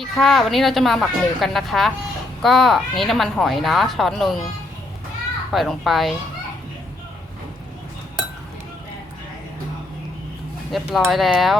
ดีค่ะวันนี้เราจะมาหมักหมูกันนะคะ ก็นี้น้ำมันหอยนะช้อนหนึ่งปล่อยลงไป เรียบร้อยแล้ว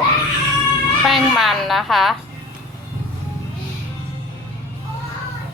แป้งมันนะคะ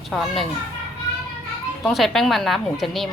ช้อนหนึ่งต้องใช้แป้งมันนะหมูจะนิ่ม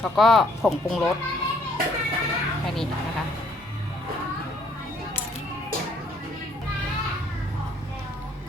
แล้วก็ผงปรุงรสแค่นี้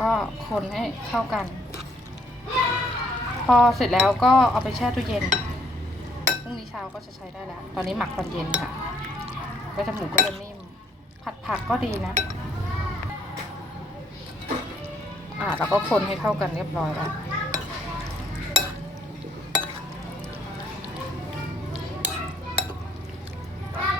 ก็คนให้เข้ากัน พอเสร็จแล้วก็เอาไปแช่ตู้เย็นพรุ่งนี้เช้าก็จะใช้ได้แล้ว ตอนนี้หมักตอนเย็นค่ะก็จะหมูก็จะนิ่ม ผัดผักก็ดีนะ อ่าแล้วก็คนให้เข้ากันเรียบร้อยแล้ว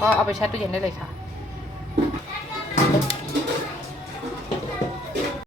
ก็เอาไปแช่ตู้เย็นได้เลยค่ะ